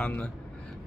pan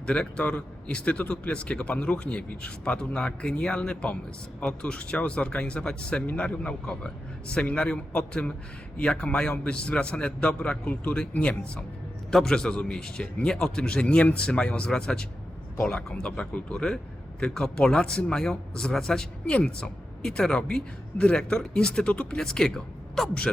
dyrektor Instytutu Pileckiego, pan Ruchniewicz, wpadł na genialny pomysł. Otóż chciał zorganizować seminarium naukowe. Seminarium o tym, jak mają być zwracane dobra kultury Niemcom. Dobrze zrozumieliście. Nie o tym, że Niemcy mają zwracać Polakom dobra kultury, tylko Polacy mają zwracać Niemcom. I to robi dyrektor Instytutu Pileckiego. Dobrze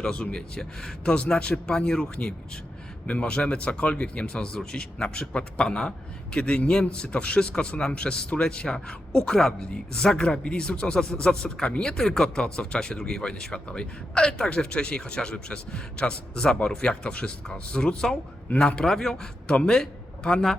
rozumiecie. To znaczy, panie Ruchniewicz, my możemy cokolwiek Niemcom zwrócić, na przykład pana, kiedy Niemcy to wszystko, co nam przez stulecia ukradli, zagrabili, zwrócą z odsetkami. Nie tylko to, co w czasie II wojny światowej, ale także wcześniej, chociażby przez czas zaborów. Jak to wszystko zwrócą, naprawią, to my pana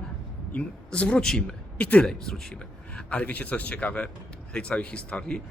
im zwrócimy. I tyle im zwrócimy. Ale wiecie, co jest ciekawe w tej całej historii?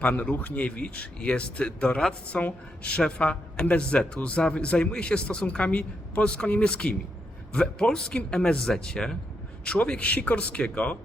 Pan Ruchniewicz jest doradcą szefa MSZ-u, za- zajmuje się stosunkami polsko-niemieckimi. W polskim MSZ-cie człowiek Sikorskiego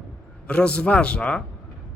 rozważa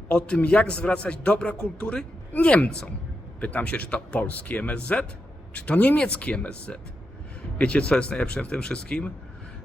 o tym, jak zwracać dobra kultury Niemcom. Pytam się, czy to polski MSZ, czy to niemiecki MSZ. Wiecie, co jest najlepsze w tym wszystkim?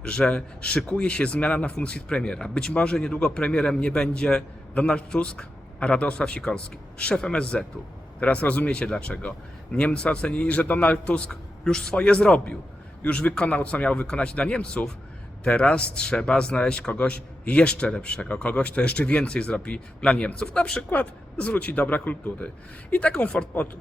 Że szykuje się zmiana na funkcji premiera. Być może niedługo premierem nie będzie Donald Tusk, a Radosław Sikorski, szef MSZ-u. Teraz rozumiecie dlaczego. Niemcy ocenili, że Donald Tusk już swoje zrobił. Już wykonał, co miał wykonać dla Niemców. Teraz trzeba znaleźć kogoś jeszcze lepszego, kogoś, kto jeszcze więcej zrobi dla Niemców. Na przykład zwróci dobra kultury. I taką forpo-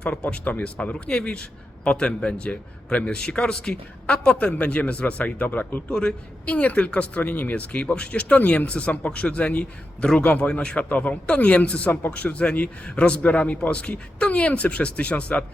forpocztą jest pan Ruchniewicz, potem będzie premier Sikorski, a potem będziemy zwracali dobra kultury i nie tylko stronie niemieckiej, bo przecież to Niemcy są pokrzywdzeni II wojną światową, to Niemcy są pokrzywdzeni rozbiorami Polski, to Niemcy przez tysiąc lat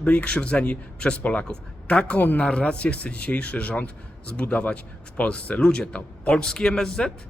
byli krzywdzeni przez Polaków. Taką narrację chce dzisiejszy rząd zbudować w Polsce. Ludzie, to polski MSZ?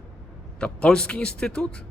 To polski instytut?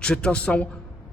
Czy to są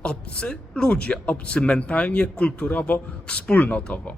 obcy ludzie, obcy mentalnie, kulturowo, wspólnotowo?